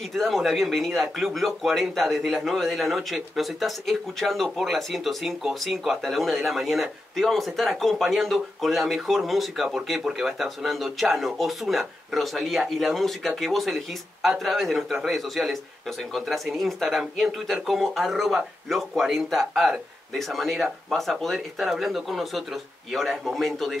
y te damos la bienvenida a Club Los 40 desde las 9 de la noche. Nos estás escuchando por la 105.5 hasta la 1 de la mañana. Te vamos a estar acompañando con la mejor música. ¿Por qué? Porque va a estar sonando Chano, Osuna, Rosalía y la música que vos elegís a través de nuestras redes sociales. Nos encontrás en Instagram y en Twitter como arroba los 40ar. De esa manera vas a poder estar hablando con nosotros y ahora es momento de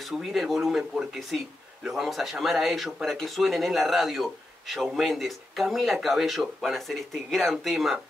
subir el volumen porque sí, los vamos a llamar a ellos para que suenen en la radio. Shawn Méndez, Camila Cabello van a hacer este gran tema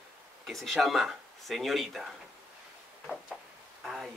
que se llama Señorita. Ay,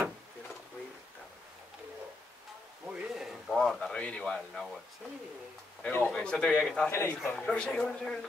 Muy bien. No importa, re bien igual, no, bueno. Sí. yo te veía que estabas ¿Qué le dijo? No llego, no llego.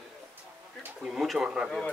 fui mucho más rápido.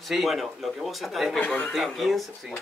Sí, Bueno, lo que vos estás es que conté manifestando, 15, sí.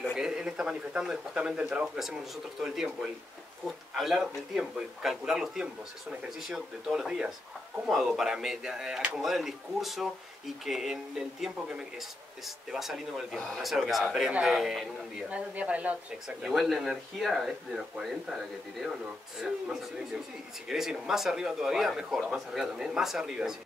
Lo que él está manifestando es justamente el trabajo que hacemos nosotros todo el tiempo, el just- hablar del tiempo y calcular los tiempos, es un ejercicio de todos los días. ¿Cómo hago para me- eh, acomodar el discurso y que en el tiempo que me, es, es- te va saliendo con el tiempo? Ah, no es algo que se aprende Claro. en un No día. es de un día para el otro. Igual la energía es de los 40 la que tiré o no? Sí, más sí, sí, sí. Y Si querés ir más arriba todavía, Vale, mejor. Más arriba también. Más arriba, sí.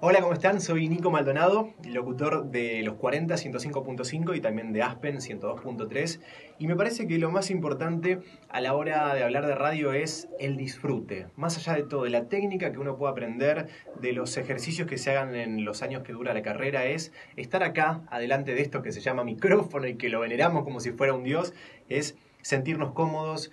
Hola, ¿cómo están? Soy Nico Maldonado, locutor de los 40 105.5 y también de Aspen 102.3. Y me parece que lo más importante a la hora de hablar de radio es el disfrute. Más allá de todo, de la técnica que uno puede aprender, de los ejercicios que se hagan en los años que dura la carrera, es estar acá, adelante de esto que se llama micrófono y que lo veneramos como si fuera un dios, es sentirnos cómodos,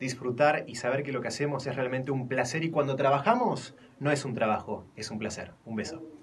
disfrutar y saber que lo que hacemos es realmente un placer y cuando trabajamos no es un trabajo, es un placer. Un beso.